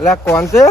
એટલે કોણ છે?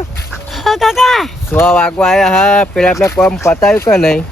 કાકા. સો વાગવા આયા? હા પેલા આપણે કોમ પતાવ્યું કે નહીં?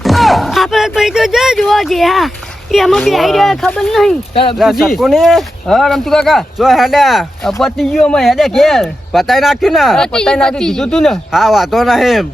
આપણે ભાઈ તો જો જોવા જઈએ હા. એ આમાં આઈડિયા ખબર નહીં. એટલે શકુની હા રમતુ કાકા. જો હેડ્યા પતી ગયો અમે હેડે ઘેર. પતાઈ નાખ્યું ને? પતાઈ નાખ્યું દીધું તું ને. હા વાતો નહીં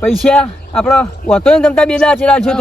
પૈસા? આપણો હોતો ને તમતા બેદા છે ચેલા છો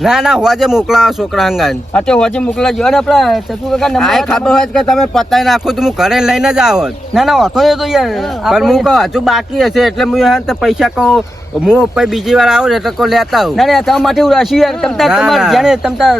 ના ના હોજે મોકલાવો છોકરા અંગન અત્યારે હોજે મોકલા જો ને આપણા ચતુ કાકા નંબર ખબર હોય કે તમે પતાઈ નાખો તો હું ઘરે લઈને જ આવો. ના ના હોતો ને તો યાર પણ હું કહું હજુ બાકી હશે એટલે હું હા તો પૈસા કહું હું પછી બીજી વાર આવું એટલે કહું લેતા આવું. ના ના તમારા માટે હું રાશી યાર. તમતા તમાર જાણે તમતા.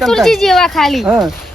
ચતુર્થી જેવા ખાલી.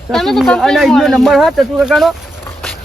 તમે તો નંબર હા ચતુ કાકાનો?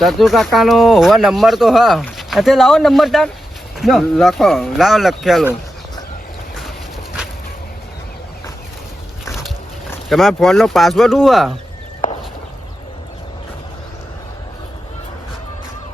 ચતુ કાકાનો હો નંબર તો હા. અત્યારે લાવો નંબર તાર. લખો લાવ લખેલો તમારા ફોનનો પાસવર્ડ હું આ?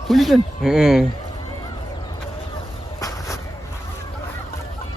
ખુલી ગયો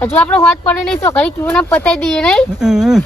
હજુ આપણે હોત પડે નહીં તો ઘડી ક્યુ નામ પતાઈ દઈએ નહીં?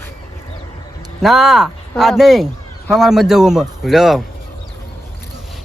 ના આજ નહીં. સવાર મત જવું લો.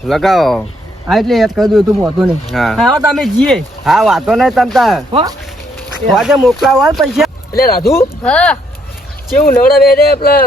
લગાવો. હા એટલે યાદ કરી દઉં તું હોતો નહીં. હા. તમે જીએ હા વાતો નહીં તમતા હો? આજે મોકલાવો પૈસા. એટલે રાધુ હા. કેવું નવડા બે રે પેલા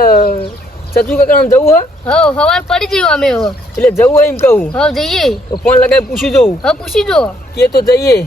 ચતુ કાકા જવું હે? હો સવાર પડી જયું અમે હો. એટલે જવું હોય એમ કહું. હો જઈએ. તો ફોન લગાવી પૂછી જવું હા પૂછી જો કે તો જઈએ.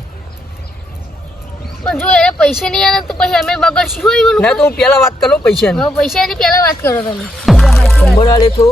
પણ જો એને પૈસા નહીં આવે તો પછી અમે બગડશું. હોય એવું ના તો હું પેલા વાત કરું પૈસા પૈસા પૈસાની પહેલા વાત કરો તમે. નંબર આલે તો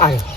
આયો.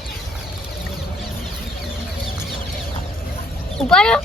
ઉપાડ્યો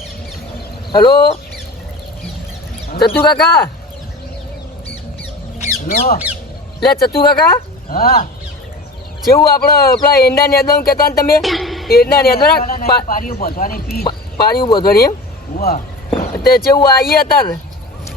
હેલો? ચતુ કાકા? લે ચતુ કાકા? હા. કેવું આપણે પેલા એંડા નેદમ કહેતા ને તમે? એંડા નેદવા પારીઓ બોધવાની પી પાડ્યું બોધવાની એમ? તે કેવું આવીએ અત્યારે.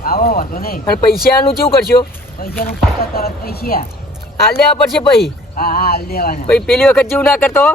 આવો વાંધો નહીં. અને પૈસાનું કેવું કરશો? પૈસાનું પૈસા તરત પૈસા. હાલ દેવા પડશે પછી હા હા હાલ લેવાના. પછી પેલી વખત જેવું ના કરતો?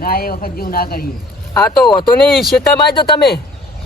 ના એ વખત જેવું ના કરીએ. હા તો હતો નહીં ખેતરમાં આવજો તમે.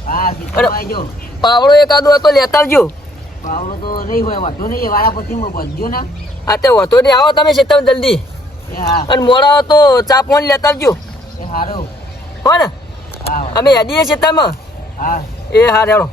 હા સીધા આવજો પાવડો એકાદો હતો લેતા આવજો. પાવડો તો નહીં હોય વાંધો નહીં વાળા પછી હું ને. આ તે હતો નહીં આવો તમે ખેતરમાં જલ્દી. અને મોડા તો ચા પાણી લેતા આવજો. એ હારું. હો ને? અમે હેડીએ શેતામાં. હા. એ હા રેડો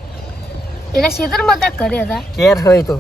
એટલે ખેતરમાં તા ઘરે હતા? ઘેર હોય તો.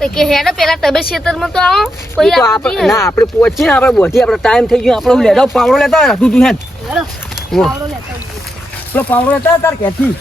તો કે હેડો પેલા તમે ખેતરમાં તો આવો કોઈ આપણે આપણે જઈએ. ના આપણે પહોંચીએ ને આપણે બોધી આપણે ટાઈમ થઈ ગયો આપણે લેડો પાવડો લેતા તું તું હેડ. હેડો. પેલો પાવડો લેતા તાર ક્યાંથી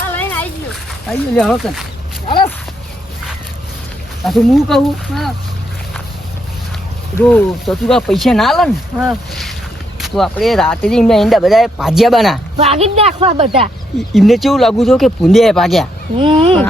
આ લઈને આવી ગયો. આવી લે હળો કર હેડો. આ તો હું કહું? હા. જો ચતુરા પૈસા ના લે ને? હા. તો આપણે રાતે એમને ઈંડા બધા ભાજ્યા બના ભાગી નાખવા બધા. એમને કેવું લાગુ છે કે ભૂંડે ભાગ્યા?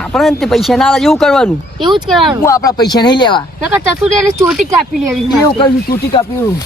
આપણે તે પૈસા ના એવું કરવાનું. એવું જ કરવાનું. હું આપણા પૈસા નહીં લેવા. નકર ચતુરી એને ચોટી કાપી લેવી એવું. કરશું ચૂંટી કાપ્યું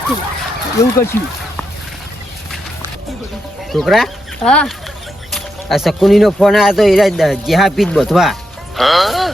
ચકુ એવું કરશું. છોકરા હા. આ શકુનીનો ફોન આવ્યો તો એરા જેહા પીત બોધવા.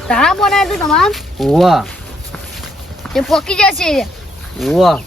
તારા ફોન આવ્યો તમામ? ઓવા એ પોકી જશે. ઓવા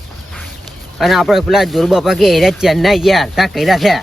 અને આપણે પેલા જોર બાપા કે એરા ચેન્નાઈ ગયા તા કર્યા છે.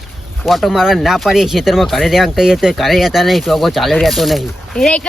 ઓટો મારવા ના પાડીએ ખેતરમાં ઘરે રહ્યા કહીએ તો ઘરે રહેતા નહીં ચોગો ચાલ્યો રહેતો નહીં. બેહી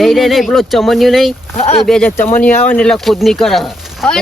આવી રહી નહીં પેલો ચમન્યું નહીં. એ બે જે ચમન્યું આવે ને એટલે ખુદની કરે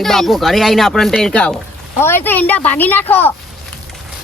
બાપુ ઘરે આવીને આપણને ટેરકાવો હવે તો ઈંડા ભાગી નાખો.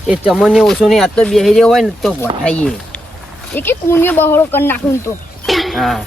એ ચમન્યું ઓછું નહીં આ તો બેહી રહ્યો હોય ને તો વઠાઈએ એ કે કુણ્યો બહોળો કરી નાખું તો. હા.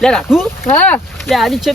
લે રાખું હા. લે આજી છે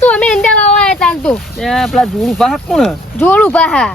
તો અમે ઈંડા વાવવા આવ્યા તાન તો. લે પેલા જોડું કોણ? જોડું પાહા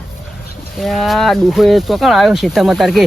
એ આ ડૂહો એ ચોકણ આવ્યો ખેતરમાં તાર કે?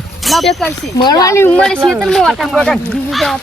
મરવાની ઉંમરે ખેતરમાં વાટા મારવાની.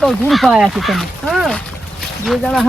તો જોડું પાયા ખેતરમાં હા. બે જણા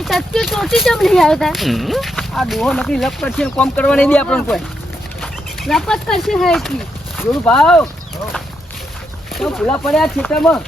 એ ચોટી ચમ લઈ આવ્યો આ ડોહો નથી લપ કરશે કોમ કરવા નહીં દે આપણને કોઈ. રપત કરશે હે એટલી. જોડું ભાવ તો ભૂલા પડ્યા ખેતરમાં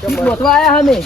ગોતવા આયા અમે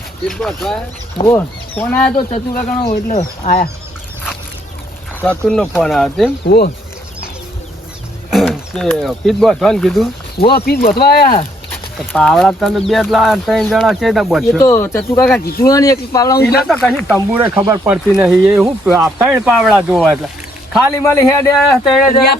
બોલ. ફોન આયા તો ચતુ કાકાનો એટલે આયા. ચતુર ફોન આવ્યો wo તે પીત બોધવાનું કીધું? wo પીસ ગોતવા આયા. પાવડા તમે બે ત્રણ જણા છે એ તો ચતુ કાકા કીધું ને એક પાવડા હું તો કશી તંબુરે ખબર પડતી નહીં. એ હું ત્રણ પાવડા જોવા એટલે. ખાલી માલી હેડે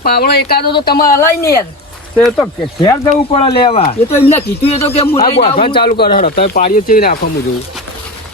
પાવડો એકાદો તો તમારે હલાય ને યાર. તે તો ઘેર જવું પડે લેવા એ તો એમને કીધું એ તો કે હું ચાલુ કરો હેડો તમે પાડીએ છે નાખો હું જોઉં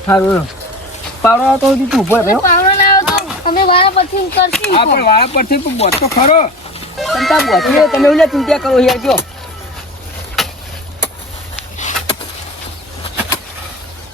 સારું પાડો આવતો સુધી તું ઊભો રહે પાડો હો. ના આવ્યો તો. અમે વારા પરથી કરશું. આ પણ વાળા પરથી પણ બોધ તો ખરો ચિંતા બોધીએ તમે ઓલા ચિંતા કરો યાર જો.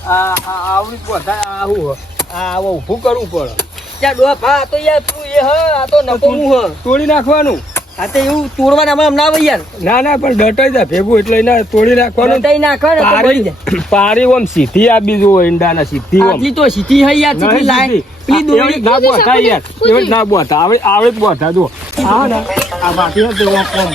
આ આ આવડી બોધા આવું આ આવો ઊભું કરવું પડે. ત્યાં આ તો યાર તું એ હ આ તો નકોમું હ. તોડી નાખવાનું. આ તો એવું તોડવાના હમણાં ના આવે યાર. ના ના પણ ડટાઈ જાય ભેગું એટલે તોડી નાખવાનું. નાખો ને જાય પારી પારી ઓમ સીધી આપી હોય ઈંડાના સીધી ઓમ. આટલી તો સીધી હઈ યાર ચીટલી લાય. સીધી. પેલી દોરી ના બોતા યાર એવડી ના બોતા આવડે આવડે જ બોતા આ ને. આ ઓમ ઓમ.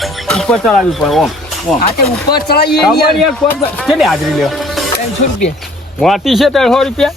ઉપર ચડાવી પડે ઓમ ઓમ. આ તે ઉપર ચડાવીએ યાર. કેટલી હાજરી લ્યો? ત્રણસો રૂપિયા. વાટી છે ત્રણસો રૂપિયા?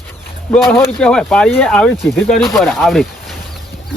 દોઢસો રૂપિયા હોય. પારીએ આવડી સીધી કરવી પડે આવડી.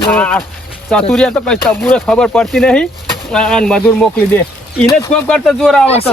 આ ચતુરિયા તો કઈ તબુરે ખબર પડતી નહીં. અને મજૂર મોકલી દે. એને જ કોમ કરતા જોર આવે ને તો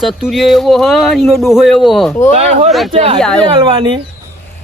તો ચતુરિયો એવો હ એનો ડોહો એવો હ. ત્રણસો રૂપિયા ચોરી હાજરી આવ્યો. હાલવાની.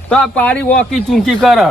તો આ પારી વોકી ચૂંકી કરે.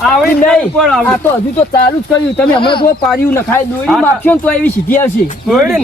આવડી નહીં પણ આ તો હજુ તો ચાલુ જ કર્યું. તમે હમણાં જો પાડ્યું નખાય માપશો તો એવી સીધી આવશે.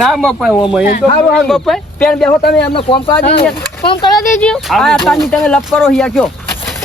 ના મપાય ઓમાં એ તો હારું, હારું. મપાય. પેન બેહો તમે એમને કોમ કરવા દેજો. આ તારની તમે લપ કરો હિયા કયો.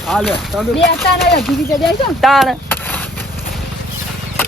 હાલે બે હતા ને હજી બીજા જાય છે તાણ.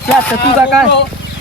ક્યાં ચતુ કાકા.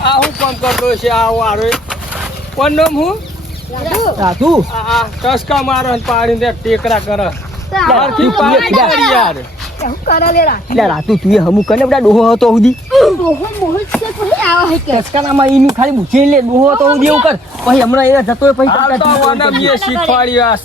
આ હું કામ કરતો છે આ વારો કોણ નામ હું? સાધુ. આ ટસકા મારો ને પાડીને ટેકરા કરે. તું પાડી યાર. કરી યાર. હું કરે લેરા એટલે રાતુ તું એ હમું કને બધા ડોહો હતો સુધી ડોહો મોહ છે તો નહીં આવા હે કે? ટસકાનામાં એની ખાલી મૂકી લે ડોહો હતો સુધી એવું કર. પછી હમણાં એ જતો હોય પછી આ તો ઓને શીખવાડ્યું. આ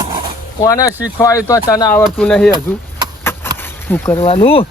કોને શીખવાડ્યું તો તને આવડતું નહીં હજુ. શું કરવાનું?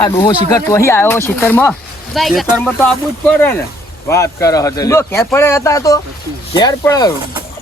આ ડોહો શિખર તો અહીં આવ્યો શિખરમાં. ખેતરમાં તો આબુ જ પડે ને. વાત કરે હતો ઘેર પડે હતા તો. ઘેર પડે?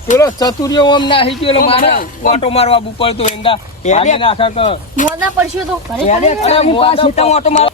પેલો ચતુર્યો ઓમ નાહી ગયો મારે ઓટો મારવા આબુ પડતું એંદા ભાગી નાખે તો. મોદા પડશે તો. ઘરે અરે હું પાસ ખેતરમાં ઓટો મારો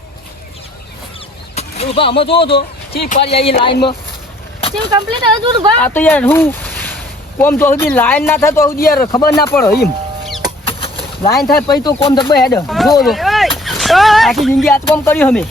ઊભા આમાં જો તો. ઠીક પાડી આવી લાઈનમાં? છે કમ્પ્લીટ હવે દૂર ભા આ તો યાર હું કોમ તો સુધી લાઈન ના થાય તો સુધી યાર ખબર ના પડે એમ. લાઈન થાય પછી તો કોમ દબાઈ હેડ. જો જો આખી જિંદગી આ કોમ કર્યું અમે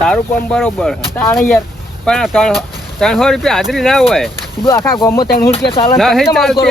તારું કોમ બરોબર તાણ યાર. પણ ત્રણ ત્રણસો રૂપિયા હાજરી ના હોય. તું આખા ગામમાં ત્રણ રૂપિયા ચાલે.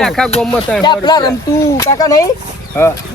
આખા ગામમાં ત્રણસો ત્યાં પેલા રમતું કાકા નહીં?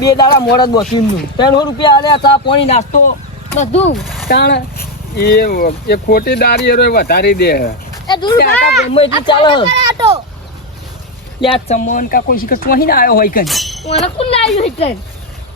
બે દાડા મોડા બસી બોસીનનું ત્રણસો રૂપિયા આલે ચા પાણી નાસ્તો. બધું. તાણ. એ એ ખોટી દારી વધારી દે ચાલે યાર ચમન કા કોઈ શિખર ચોહી ના આવ્યો હોય કઈ મને કોણ લાવ્યું એટલે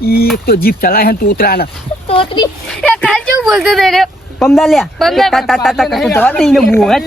ઈ એક તો જીપ ચલાય હે ને તોતરાના તોતરી. એ કાલ કેવું બોલતો તે રે પમદા લ્યા. તા તા તા તા જવા દે ઈને બુઓ હે.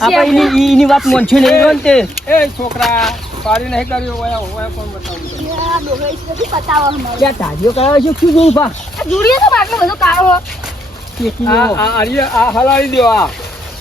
આપણે એની ઈ- એની વાત મોનછો નહીં રહ્યો ને તે. એ છોકરા પારી નહીં કર્યો ઓયા ઓયા કોણ બતાવું? આ ડોહા ઈસ નથી પતાવા હમારે યાર તાજીઓ કરાવે છે શું જોયું પા આ જુડીએ તો બાટલો બધો કાળો આ આ આ હલાડી દો આ.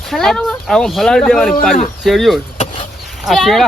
ખલારો હો આ આમ હલાડી દેવાની શેરીઓ. આ શેરો,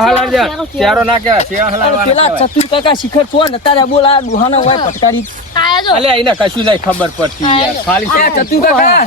શેરો, ના શેરા પેલા ચતુર કાકા શિખર છો ને તારે બોલ આ ડુહાના હોય પટકારી આયા એને કશું નહીં ખબર પડતી યાર. ખાલી આ ચતુર કાકા.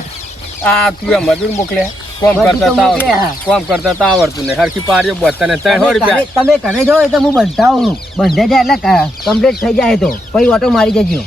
આ તું મજૂર મોકલે. કોમ કરતા તાવ કોમ કરતા તાવ આવડતું નહીં. હરખી બધાને ત્રણસો તમે રૂપિયા. તમે ઘરે જાઓ તો હું બંધાવું. બંધે જાય એટલે કમ્પ્લીટ થઈ જાય તો. પછી ઓટો મારી જજો.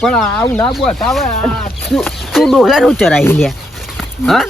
પણ આવું ના બતાવે આ તું તું ડોહલા નું ચરાઈ લે. હા?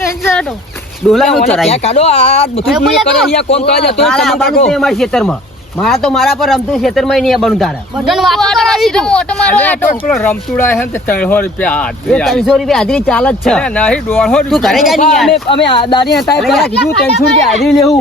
ચાલો નું ત્યાં કાઢો? આ બધું કરે અહીંયા કોમ કરવા જતો મારા તમે આવવાનું કાઢો. છે મારા ખેતરમાં. મારા તો મારા પર રમતું ખેતરમાં નહીં આવવાનું તારે. બધાને વાતો કરાવી તું. ઓટો મારો અલ્યા આટો પણ પેલો રમતુડા હે ને ત્રણસો રૂપિયા ત્રણસો રૂપિયા હાજરી ચાલે જ છે. નહીં દોઢસો તું ઘરે જા રૂપિયા. ને યાર. અમે અમે હતા પેલા કીધું ત્રણસો રૂપિયા હાજરી લેવું.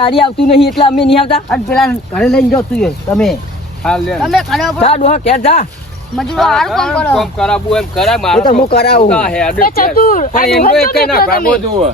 દાડી આવતું નહીં એટલે અમે નહીં આવતા. અને પેલા ઘરે લઈને જાઓ તું તમે. કે લે. તમે ખરાબ જા ડોહા ઘેર જા. મજૂરો હારું કામ કરો. કોમ કરાવવું એમ કરે મારે તો હું કરાવું. એ ચતુર, પણ એનો ડોહા ના ભાગો જુઓ.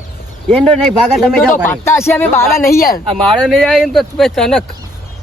એંડો નહીં ભાગે તમે જાઓ ઘરે. છે અમે બાળા નહીં યાર. આ મારે નહીં આવી તો પછી તને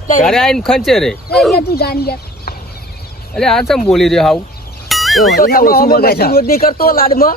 ઘરે આવીને ખંચે રે. એ તું જાણી યાર. એટલે આ ચમ બોલી રહ્યો હાવ? એ તમે કરતો લાડમાં.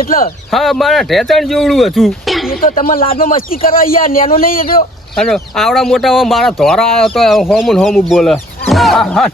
એટલે? હા મારા ઢેચણ જેવડું હતું. એ તો તમે લાડમાં મસ્તી કરો યાર નેનો નહીં રહ્યો. અને આવડા મોટા મારા ધોરા આવ્યો તો હોમું હોમું બોલે. હા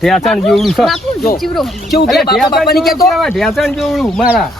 જેવડું છે. જો. કેવું કે બાપા બાપા ઢેચણ કેતો જેવડું જેવડું મારા.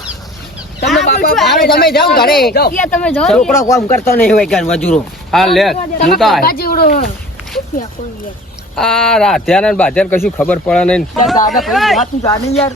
તમને બાપા હારે તમે જાઓ ઘરે. જાઓ. યાર તમે જાઓ. છોકરો કામ કરતો નહીં હોય કાંઈ મજૂરો. હા લે હું તો આય. બાપા જેવડો હો શું ફેંકો યાર? આ રાધ્યાને ને બાધ્યાને કશું ખબર પડે નહીં. યાર દાદા પછી વાત તું જાણી યાર.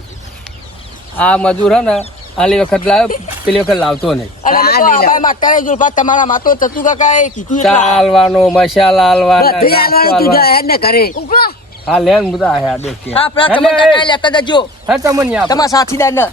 આ મજૂર હે ને આલી વખત લાવ્યો પેલી વખત લાવતો નહીં. તમારા માતો ચતુ એટલે. ચાલવાનો મસાલા હાલવાના હા લેન બધા હે દેખ કે. હા પ્રા ચમન કાકાએ લેતા જજો. હે તમને આપ તમારા સાથીદાર ને.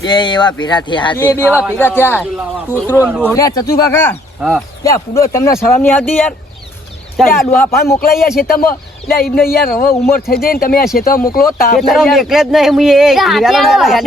બે એવા ભેરા થયા બે બે એવા ભેગા થયા. તું ત્રણ ડોહો. લે ચતુ કાકા હા કે પુડો તમને શરમ નહીં આવતી યાર. લે ડોહા પાન મોકલાઈ યાર ખેતરમાં લે એમને યાર હવે ઉંમર થઈ જાય ને તમે આ ખેતરમાં મોકલો જ નહીં હું એ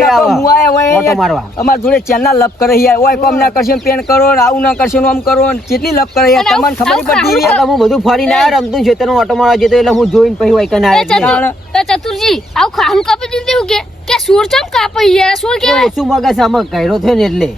આવો. આવો. હોય અમારા જોડે ચેનના લપ કરે યાર. ઓય કોમ ના કરશે પેન કરો ને આવું ના કરશે ને આમ કરો ને. કેટલી લપ કરે યાર? તમને ખબર પડતી યાર. હું બધું ફરીને આવ્યો રમતું ઓટો મારવા જતો એટલે હું જોઈને પછી હોય. ચતુર એ ચતુરજી આવું ખાનું કાપી દીધું કે કે સૂર ચમ કાપે યાર સૂર એ ઓછું મગજ આમાં કર્યો થયો ને એટલે.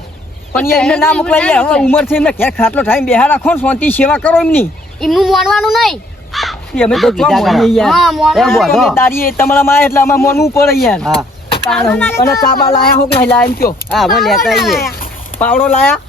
પણ યાર એમને ના મોકલાય યાર હવે ઉંમર થઈ એમને ઘેર ખાટલો ટાઈમ બેહા રાખો ને શાંતિ સેવા કરો એમની. એમનું મોનવાનું નહીં. અમે તો તારી તમારામાં આયા એટલે અમે મોનવું પડે યાર. હા. અને ચાબા લાયા હોક નહીં? લાયા એમ કયો? હા અમે લેતા આવીએ પાવડો લાયા?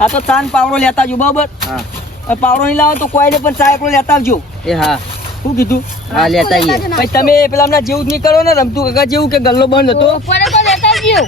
આ તો તાન પાવડો લેતા આવજો બરાબર? હા. પાવડો નહીં લાવો તો કોઈને પણ ચા એકલો લેતા આવજો. એ હા. શું કીધું? હા લેતા આવીએ પછી તમે પેલા હમણાં જેવું જ નહીં કરો ને રમતું કાકા જેવું કે ગલ્લો બંધ હતો? પડે તો લેતા આવજો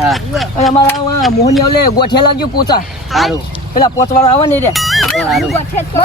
હા. અને અમારા મોહની આવલે ગોઠિયા લાવજો પોતા સારું. પેલા પોચવાળા આવે ને રે.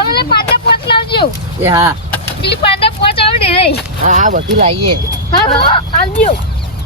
મને પાંચે પોચ લાવજો એ હા. પેલી પાંચે પોચ આવડે રે હા હા બધું લાવીએ. હા તો આવજો.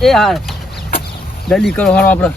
એ હા. જલ્દી કરો હારો આપણે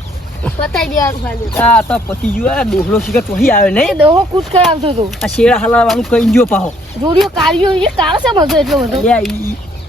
બતાવી દેવાનું ખાલી આ તો પતિ ગયો ડોહલો શીખર ચોહી આવે નહીં. કૂટ કરાવતો તો આ શેરા હલાવવાનું કઈ ગયો પાહો. જોડિયો કાઢ્યો એ કાળો છે બધો એટલો બધો.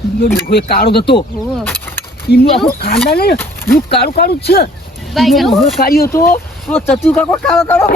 ઈનો ડોહો કાળો હતો. હોવે. આખું ખાનદાન ને કાળું કાળું જ છે. બાઈ ઈનો ડોહો તો તો ચતુ કાકો કાળો કાળો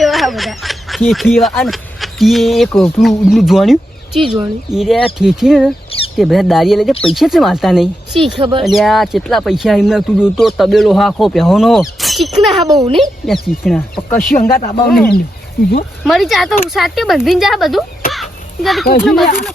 એવા બધા ઠેઠી એવા અને તે એક પેલું એમનું જોણ્યું. ચી જોણી એ રે ઠેઠી ને. તે બધા દારીએ લઈ પૈસા છે માલતા નહીં. સી ખબર? અલ્યા કેટલા પૈસા એમને તું જોતો તબેલો હાખો પહેવાનો ચીકના હા બહુ નહીં? લે ચીકણા. કશું અંગાત આબાવ નહીં મારી તું જો. મરી જા તો સાથે બંધીને જા બધું.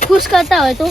ખુશ કરતા હોય તો.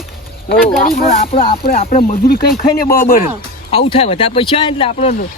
આપણે આપણે આપણે આપણે મજૂરી કઈ ખાઈને બરાબર. આવું થાય બધા પૈસા એટલે આપણે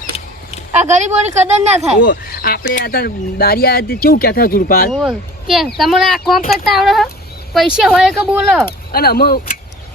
આ ગરીબોની કદર ના થાય. ઓ, આપણે આ તાર દારિયા તે કેવું કહેતા જુરપાલ બોલ. કે તમને આ કામ કરતા આવડે હે? પૈસા હોય કે બોલો? અને અમે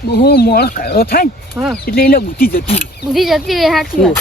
બહુ મોડો કયો થાય હા. એટલે એને બુદ્ધિ જતી બુદ્ધિ જતી રહે સાચી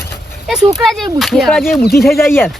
એ છોકરા જેવી બુદ્ધિ છોકરા આવે. જે બુદ્ધિ થઈ જાય યાર.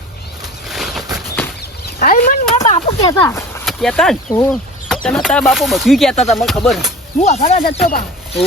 હવે મન મારા બાપુ કહેતા. કહેતા ને? હો તમે તારા બાપુ બધું કહેતા હતા મને ખબર. હું અભરા જતો બા હો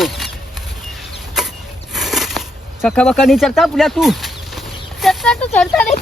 ચક્કા બક્કા નહીં ચડતા પેલા તું? ચડતા તો ચડતા નહીં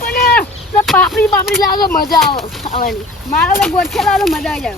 પણ પાપડી પાપડી લાવે મજા આવે. ખાવાની મારો તો ગોઠે લાવે મજા આવી જાય.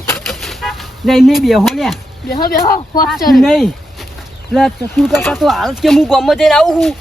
નહીં નહીં બેહો લે બેહો બેહો ચડે. નહીં. પેલા ચતુર કાકા તો હાલ કે હું ગમે જઈને આવું છું.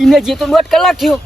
એમને જે તો દોઢ કલાક થયો.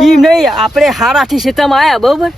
એમ નહીં આપણે હારાથી શેતામાં આવ્યા બરોબર?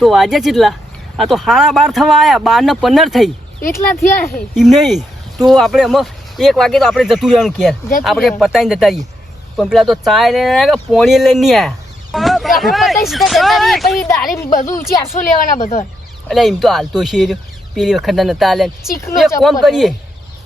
તો આજે જેટલા આ તો હારા બાર થવા આવ્યા બાર ને પંદર થઈ. એટલા થયા એમ નહીં તો આપણે એક વાગે તો આપણે જતું રહેવાનું કે આપણે રહેવાનું. જતા રહીએ પણ પેલા તો ચાય લઈને આવ્યા કે પોણી લઈને નહીં બધો એટલે એમ તો હાલતો છે. પેલી વખત નતા લે કામ. કરીએ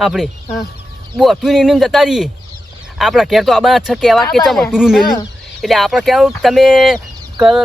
આપણે. બોટું ને જતા રહીએ. આપણા ઘેર તો આબાના છ કહેવા કે ચમ અધૂરું મેલ્યું. એટલે આપણે કહેવું તમે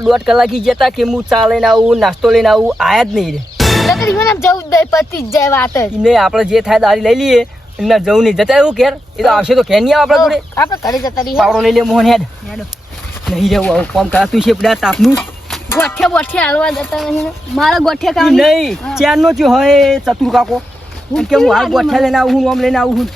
દોઢ કલાક જતા કે હું ચા લઈને આવું નાસ્તો લઈને આવું આયા જ નહીં રે. જવું પતી જ જાય વાત નહીં આપણે જે થાય દારી લઈ લઈએ. એમને જવું નહીં જતા એવું ઘેર એ તો આવશે તો ઘેર નહીં આવે આપણા જોડે? આપણે ઘરે જતા રહીએ. પાવડો લઈ લે મોહન હેડ નહીં જવું આવું કામ કરાતું છે પેલા તાપનું. ગોઠે ગોઠે હાલવા જતા નહીં મારા ગોઠે કામ નહીં ચારનો થયો હોય ચતુર કાકો. કે હું હાલ ગોઠે લઈને આવું હું આમ લઈને આવું હું.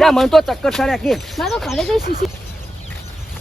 ના મને તો ચક્કર ચડ્યા કે. મારે તો ઘરે જઈ સીસી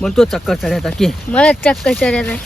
મને તો ચક્કર ચડ્યા હતા કે. મને ચક્કર ચડ્યા હતા.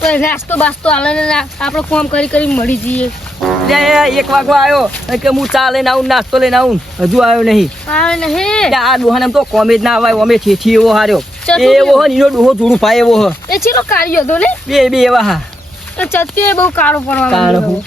તો નાસ્તો બાસ્તો હાલે ને ના- આપણે કોમ કરી કરી મળી જઈએ. એક વાગવા આવ્યો કે હું ચા લઈને આવું નાસ્તો લઈને આવું હજુ આવ્યો નહીં. આવે ને આ ડોહાને તો કોમે જ ના આવે અમે છેઠી એવો હાર્યો. એવો હો એનો ડોહો જોડું પાય એવો હો એ ચીલો કાઢ્યો હતો ને? બે બે એવા હા. તો ચત્યો બહુ કાળો પડવા કાળો.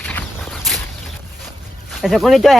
અચ્છા કોની તો લે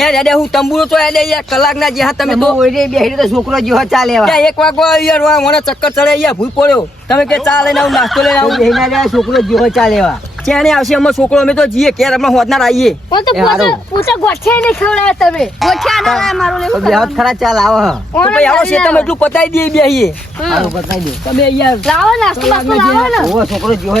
હેડે હું તંબુરો તો હેડે યાર કલાકના જે હા તમે તો ઓયરે બેહીને તો છોકરો જેવો ચાલે એક વાગવા આવ્યો યાર મને ચક્કર ચડે યાર ભૂલ પડ્યો. તમે કે ચા લઈને આવું નાસ્તો લઈને આવું? બેહીને આવ્યા છોકરો જેવો ચાલે એવા ચેણે આવશે અમે છોકરો અમે તો જીએ ક્યારે અમે હોદનાર આવીએ પણ તો. પૂછા ગોઠે ને ખવડાવ્યા તમે. ગોઠે ના લાયા મારું લેવું બે હાથ ખરા ચાલ આવો તો ભાઈ આવો છે તમે એટલું પતાવી દઈએ બેહીએ સારું પતાઈ દે. તમે અહીંયા લાવો નાસ્તો નાસ્તો લાવો ને. ઓ છોકરો જેવો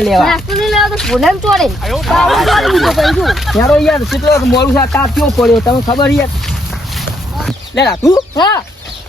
લેવા. નાસ્તો નહીં લાવો તો ભોડામ ચોરે ચોરે બીજો કઈ યારો યાર કેટલો મોડું છે કેવો પડ્યો? તમને ખબર યાર? લે તું હા.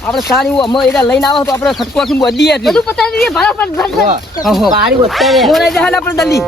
આપણે સારી હું અમે એટલે લઈને આવો તો આપણે ખટકો આખી બધી હતી બધું પતાવી દઈએ ભલા પણ ભલ ભલ. ઓહો. પારી વધતા રે જાય આપણે જલ્દી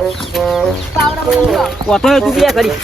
ઉડાવો. તું ક્યાં કરી.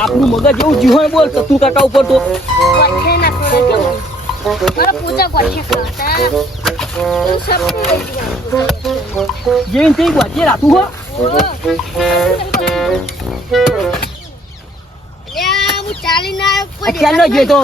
આપણું મગજ એવું જીવો બોલ તું કાકા ઉપર તો. ગોઠે ના થોડે રાખું મારા પૂજા ગોઠે ખાતા. એવું સપનું લઈ દીધું. જેવી તે વાંચી રાખું હો ઓહો. ના કોઈ દેખાતું જે તો.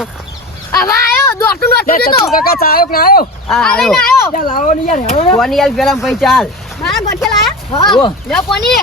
હવે લે, દોઢું ચતુ જતો. કાકા ચા આવ્યો કે ના આવ્યો આ આવીને આવ્યો આવ્યો. ને યાર કોની હાલ પેલા ભાઈ ચાલ મારા ગોઠે લાયા? હા. લ્યો પોની.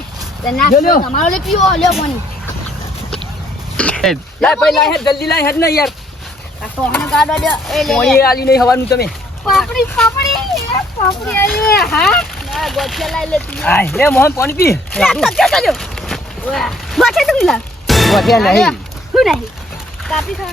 ના લ્યો, લ્યો. તમારો લે પીવો, લ્યો પોની. લાય ભાઈ લાય હેડ જલ્દી લાય હેડ ને યાર આ સોહને ગાડો લ્યો. એ લે, કોઈ આલી નહીં હવાનું તમે પાપડી પાપડી પાપડી આવી હા મારા ગોઠે લાઈ લે પીવો. આય લે મોહન પાણી પી લે. ગોઠે તો નહીં શું નહીં?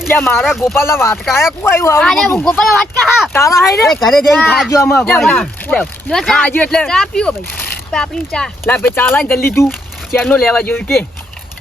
લે મારા વાટકા આવ્યું ગોપાલ વાત તારા હાય રે ઘરે જઈને ખાજો આમાં ભાઈ ભાઈ, લે. લ્યો ચા. ખાજો એટલે. ચા પીવો ભાઈ. પાપડી ચા. લા ભાઈ ચા લાઈને જલ્દી તું. ચેરનો લેવા જોયું કે?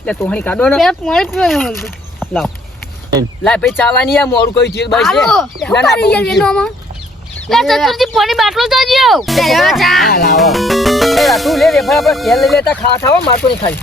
લે તોહણી કાઢો ને. પોણી પીવો ને લાવ. લા ભાઈ ચા લાની યાર મોડું કઈ ચીજ ભાઈ છે હાલો. લે, યાર એનો આમાં? લે, ચતુરથી પોણી બાટલો તો દ્યો. લે, ચા. લાવો. એ તું લે રેફા આપણે ઘેર લઈ લેતા ખા ખાવા મારતો નહીં ખાઈ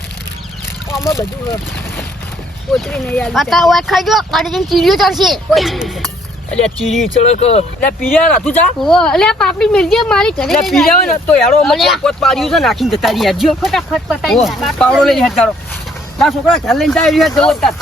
આમાં બધું ચીડિયો ચડશે. એટલે ચીરી ચડક એટલે પીર્યા ના તું જા ઓહો, અલે પાપડી મેલજે મારી ઘરે એટલે પીર્યા. ને તો યારો મને પોત પાડ્યું છે નાખીને જતા રહ્યા જો ફટાફટ પતાઈ ઓ. પાવડો લઈને તારો ના છોકરા ઘેર લઈને જાય રહ્યા જવો તાર.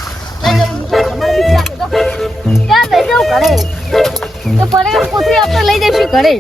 ક્યાં લઈ જાઉં ઘરે? તો પડે કોથળી આપણે લઈ જઈશું ઘરે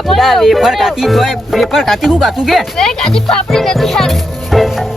કે બધા વેફર ખાતી તોય વેફર ખાતી હું ખાતું કે? ગાજી પાપડી નથી સારી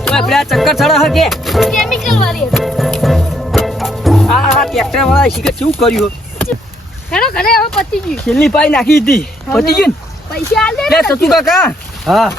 તોય પેલા ચક્કર ચડા હે કે? કેમિકલ વાળી આ આ ટ્રેક્ટર વાળા શીખે શું કર્યું? હેડો ઘરે હવે પતી ગયું. છેલ્લી પાઈ નાખી દીધી. પતી ગયું પૈસા આલ દે સતુ કાકા? હા.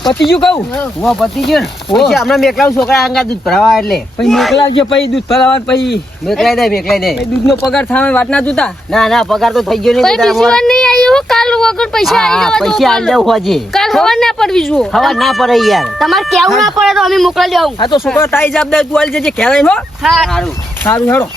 પતી ગયું કહું? હો. પતી ગયો પછી હમણાં મેકલાવું છોકરા આંગા દૂધ ભરાવા એટલે. પછી મોકલાવજો પછી દૂધ ભરાવા પછી મેકલાઈ દે મેકલાઈ દે. દૂધ દૂધનો પગાર થાય વાત ના જોતા? ના ના પગાર તો થઈ ગયો નહીં બીજી વાર નહીં આવી હું કાલ વગર પૈસા આવી હા, પૈસા આવી જાવ હોજે. કાલ ખબર ના પડવી જો ખબર ના પડે યાર. તમારે કેવું ના પડે તો અમે મોકલી દેવું હા તો છોકરો તારી જવાબદારી તું આલી જજે કહેવાય હા. સારું. સારું હેડો.